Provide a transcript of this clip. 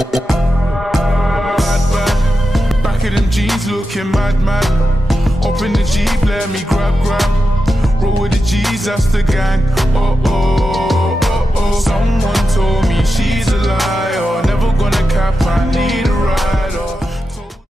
Bad, bad. Back of them jeans looking mad, mad. Up in the Jeep, let me grab, grab. Roll with the G's, that's the gang. Oh, oh.